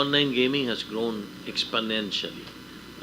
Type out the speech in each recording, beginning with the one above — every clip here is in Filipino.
online gaming has grown exponentially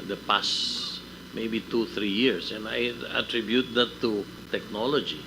the past maybe two, three years. And I attribute that to technology.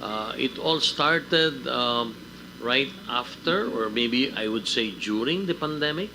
Uh, it all started um, right after, or maybe I would say during the pandemic.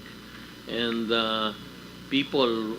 And uh, people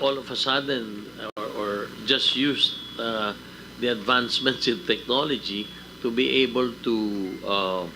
all of a sudden or, or just used uh, the advancements in technology to be able to uh,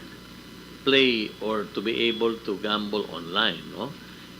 play or to be able to gamble online. No?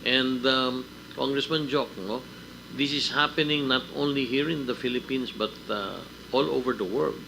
And um, Congressman Jock, no? this is happening not only here in the Philippines but uh, all over the world.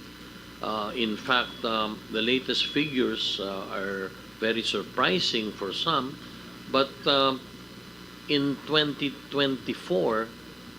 Uh, in fact, um, the latest figures uh, are very surprising for some, but um, in 2024,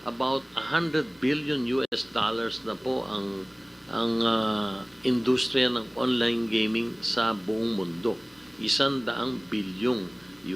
about 100 billion US dollars na po ang ang uh, industriya ng online gaming sa buong mundo. Isang daang bilyong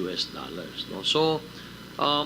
US dollars. No? So, uh,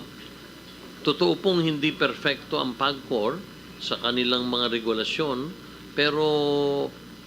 totoo pong hindi perfecto ang PAGCOR sa kanilang mga regulasyon, pero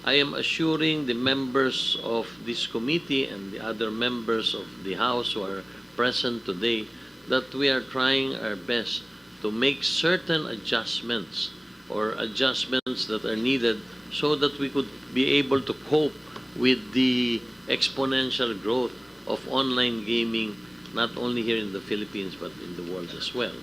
I am assuring the members of this committee and the other members of the House who are present today that we are trying our best to make certain adjustments or adjustments that are needed so that we could be able to cope with the exponential growth of online gaming not only here in the Philippines but in the world as well.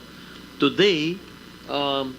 Today, um,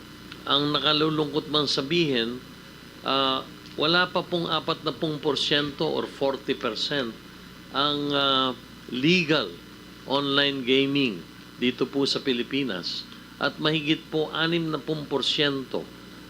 ang nakalulungkot man sabihin, uh, wala pa pong apat na pong porsyento or 40% ang uh, legal online gaming dito po sa Pilipinas at mahigit po 60%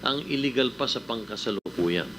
ang illegal pa sa pangkasalukuyan.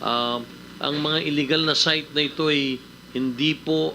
Uh, ang mga illegal na site na ito ay hindi po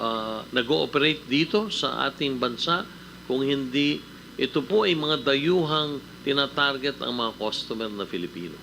uh, nag-ooperate dito sa ating bansa kung hindi ito po ay mga dayuhang tinatarget ang mga customer na Filipino.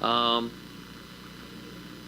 Um,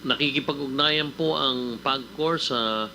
nakikipag-ugnayan po ang PAGCOR sa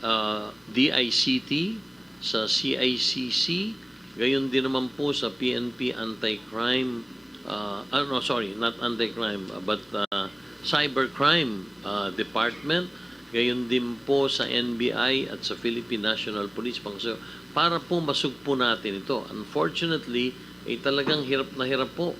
uh, DICT, sa CICC, gayon din naman po sa PNP Anti-Crime, uh, ano, sorry, not anti-crime, uh, but uh, Cybercrime uh, Department, gayon din po sa NBI at sa Philippine National Police Pangso para po masugpo natin ito. Unfortunately, ay talagang hirap na hirap po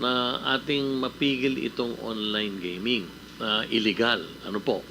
na ating mapigil itong online gaming na uh, illegal. Ano po?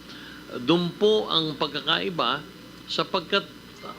Doon po ang pagkakaiba sapagkat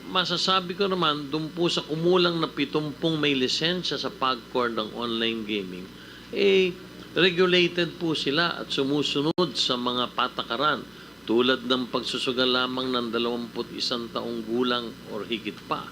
masasabi ko naman doon po sa kumulang na 70 may lisensya sa PAGCOR ng online gaming, eh, regulated po sila at sumusunod sa mga patakaran tulad ng pagsusugal lamang ng 21 taong gulang or higit pa.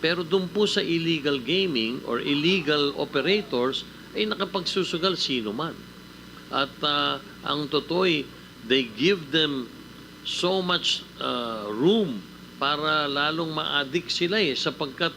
Pero doon po sa illegal gaming or illegal operators ay nakapagsusugal sino man. At uh, ang totoy, they give them so much uh, room para lalong ma-addict sila eh sapagkat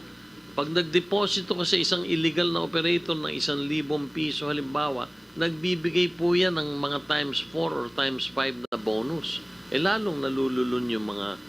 pag nagdeposito ka sa isang illegal na operator ng isang libong piso halimbawa, nagbibigay po yan ng mga times 4 or times 5 na bonus eh lalong nalululun yung mga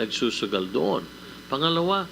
nagsusugal doon. Pangalawa,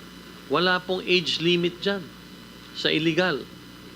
wala pong age limit dyan sa illegal.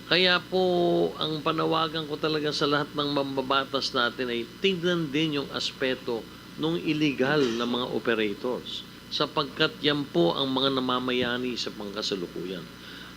Kaya po, ang panawagan ko talaga sa lahat ng mambabatas natin ay tingnan din yung aspeto ng illegal na mga operators sapagkat yan po ang mga namamayani sa pangkasalukuyan.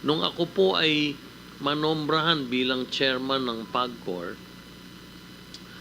Nung ako po ay manombrahan bilang chairman ng PAGCOR,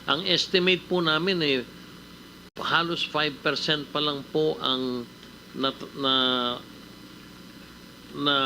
ang estimate po namin ay halos 5% pa lang po ang na, na na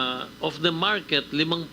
of the market 5%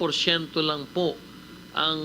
lang po ang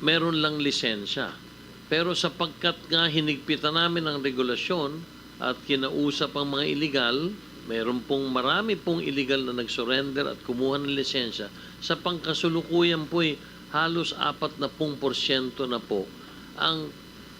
meron lang lisensya. Pero sapagkat nga hinigpitan namin ang regulasyon at kinausap ang mga illegal, meron pong marami pong illegal na nag-surrender at kumuha ng lisensya. Sa pangkasulukuyan po ay halos apat na pong porsyento na po ang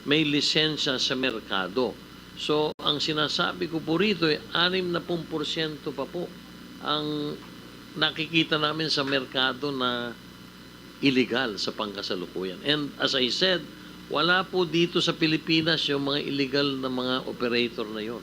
may lisensya sa merkado. So, ang sinasabi ko po rito ay 60% pa po ang nakikita namin sa merkado na illegal sa pangkasalukuyan. And as I said, wala po dito sa Pilipinas yung mga illegal na mga operator na yon.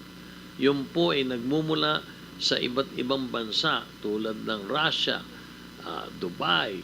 Yung po ay nagmumula sa iba't ibang bansa tulad ng Russia, uh, Dubai,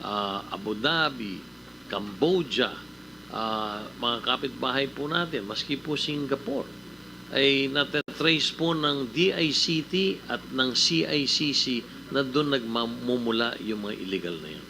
uh, Abu Dhabi, Cambodia, uh, mga kapitbahay po natin, maski po Singapore, ay trace po ng DICT at ng CICC na doon nagmumula yung mga illegal na yan.